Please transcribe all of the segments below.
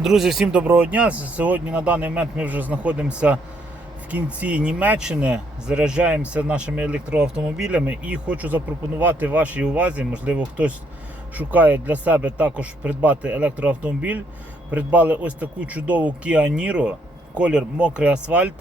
Друзі, всім доброго дня. Сьогодні на даний момент ми вже знаходимося в кінці Німеччини, заряджаємося нашими електроавтомобілями і хочу запропонувати вашій увазі, можливо, хтось шукає для себе також придбати електроавтомобіль. Придбали ось таку чудову Kia Niro, колір мокрий асфальт.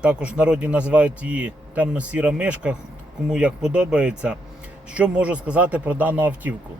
Також в народі називають її темно-сіра мишка, кому як подобається. Що можу сказати про дану автівку?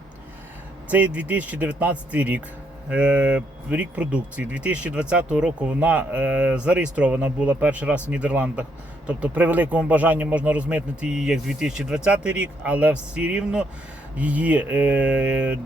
Це 2019 рік. Е, Рік продукції 2020 року вона е, зареєстрована була перший раз в Нідерландах. Тобто, при великому бажанні можна розмитнити її як 2020 рік, але все рівно її е,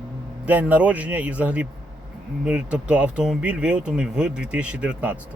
день народження і взагалі тобто автомобіль виготовлений в 2019.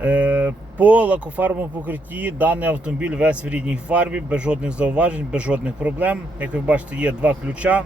Е, По лакофарбовому покритті даний автомобіль весь в рідній фарбі, без жодних зауважень, без жодних проблем. Як ви бачите, є два ключа,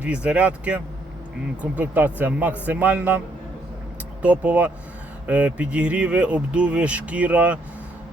дві зарядки. Комплектація максимальна, топова. Е, Підігріви, обдуви, шкіра,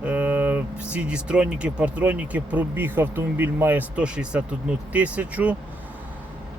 е, всі дістроніки, партроніки. Пробіг автомобіль має 161 тисячу.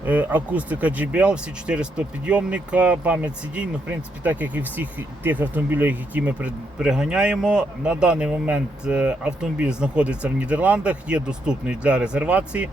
Е, Акустика JBL, всі 400 підйомника, пам'ять сидінь. Ну, в принципі, так як і всіх тих автомобілів, які ми приганяємо. На даний момент автомобіль знаходиться в Нідерландах, є доступний для резервації.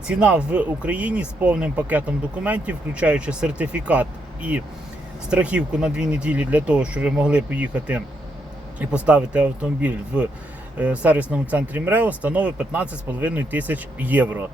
Ціна в Україні з повним пакетом документів, включаючи сертифікат і страхівку на дві неділі для того, щоб ви могли поїхати і поставити автомобіль в е, сервісному центрі МРЕО, становить 15,5 тисяч євро.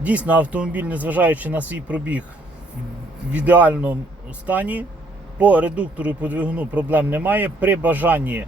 Дійсно, автомобіль, незважаючи на свій пробіг в ідеальному стані. По редуктору і по проблем немає. При бажанні,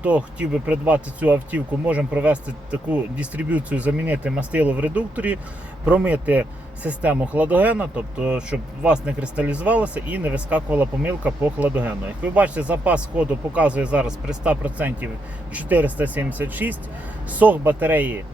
хто хотів би придбати цю автівку, можемо провести таку дистриб'юцію, замінити мастило в редукторі, промити систему хладогена, тобто, щоб у вас не кристалізувалося і не вискакувала помилка по хладогену. Як ви бачите, запас ходу показує зараз при 100% 476, сох батареї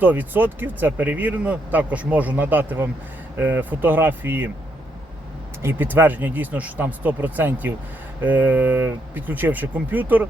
100%, це перевірено. Також можу надати вам е, фотографії і підтвердження дійсно, що там 100% е, підключивши комп'ютер.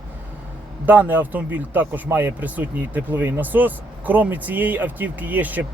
Даний автомобіль також має присутній тепловий насос. Крім цієї автівки є ще,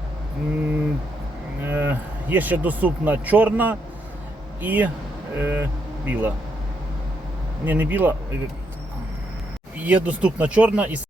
е, є ще доступна чорна і е, біла. Ні, не біла. е, Є доступна чорна і